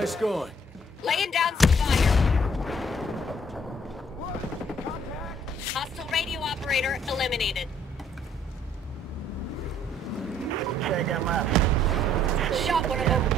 Nice going. Laying down some fire. Hostile radio operator eliminated. shot one of them.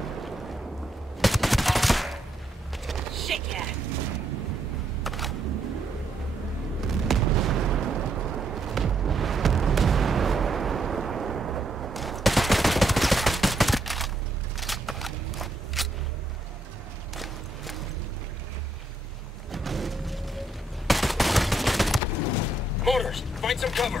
Motors, find some cover.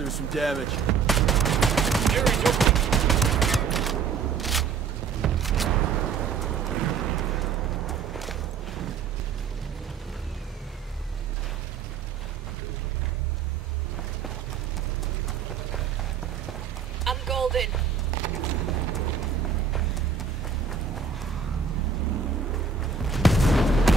through some damage.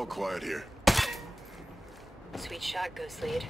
All quiet here. Sweet shot, Ghost Lead.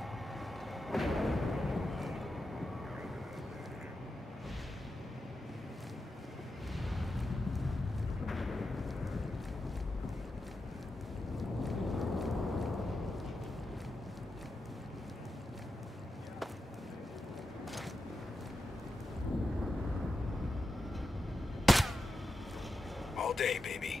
All day, baby.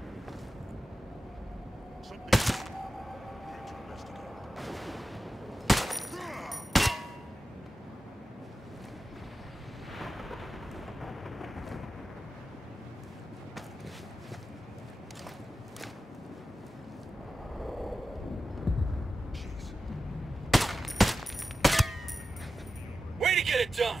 Way done!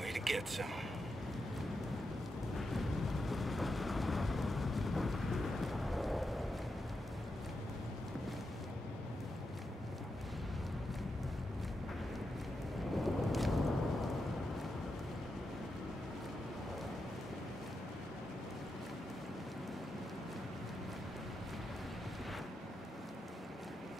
Way to get some.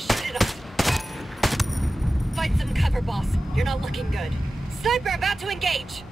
Shoot at us. Find some cover, boss. You're not looking good. Sniper about to engage.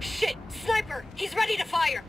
Shit! Sniper! He's ready to fire!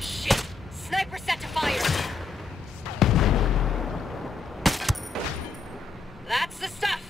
Shit! Sniper set to fire! That's the stuff!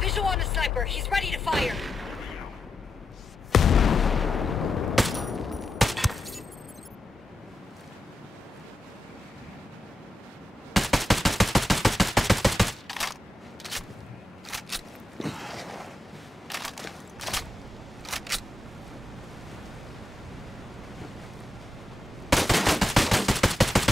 Visual on a sniper. He's ready to fire.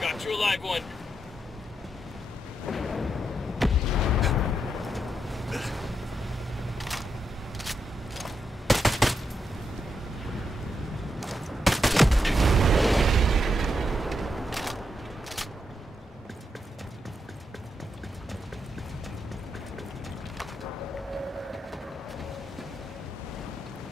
Got you a live one.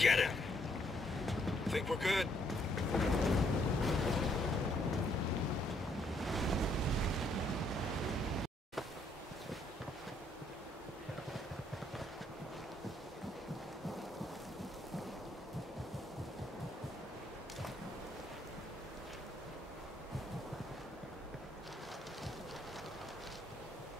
Get him. Think we're good?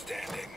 standing.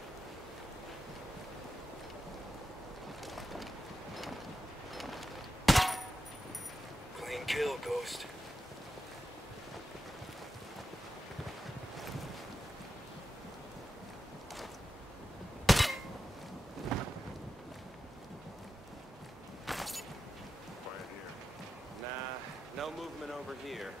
Movement over here.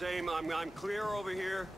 Same. I'm I'm clear over here.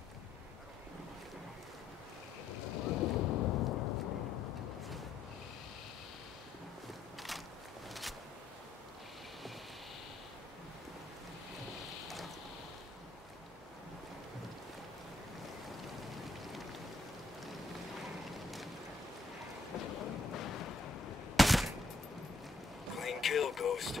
Kill, Ghost.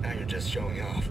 Now you're just showing off.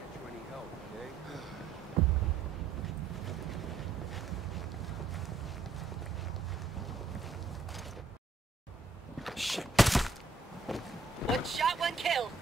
Get you any help, okay? Shit. One shot, one kill.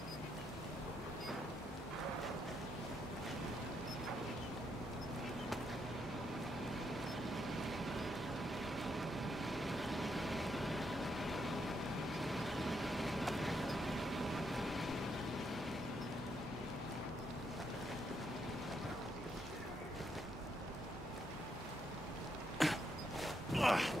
Ugh.